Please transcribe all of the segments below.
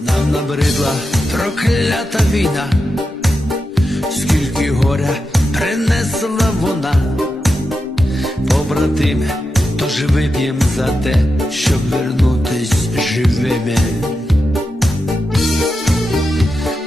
Нам набридла проклята війна, скільки горя принесла вона, побратиме, тож вип'єм за те, щоб вернутись живими.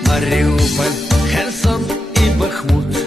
Маріуполь, Херсон і Бахмут,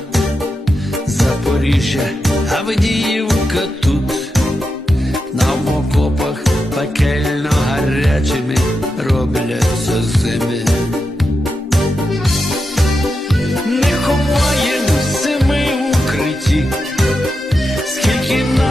Запоріжжя,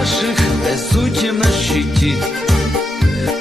наших везуть на щиті,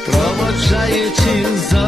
проводжаючи залпами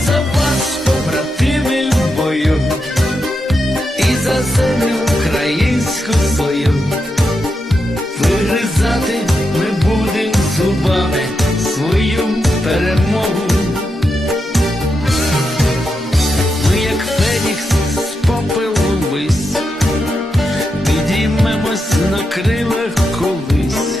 крилах колись.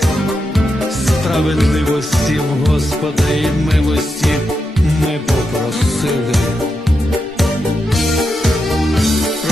Справедливості в Господа і милості ми попросили.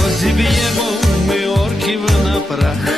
Розіб'ємо ми орків на прах,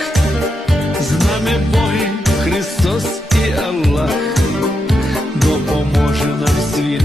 з нами Боги, Христос і Аллах, допоможе нам світ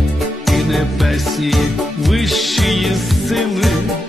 і небесні вищі сили.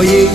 Своей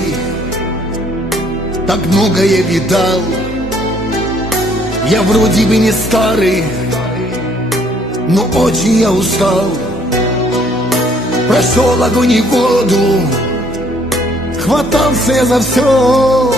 так многое видал. Я вроде бы не старый, но очень я устал. Прошел огонь и воду, хватался я за все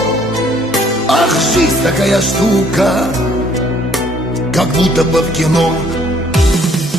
Ах, жизнь такая штука, как будто бы в кино.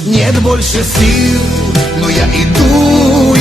Нет больше сил, но я иду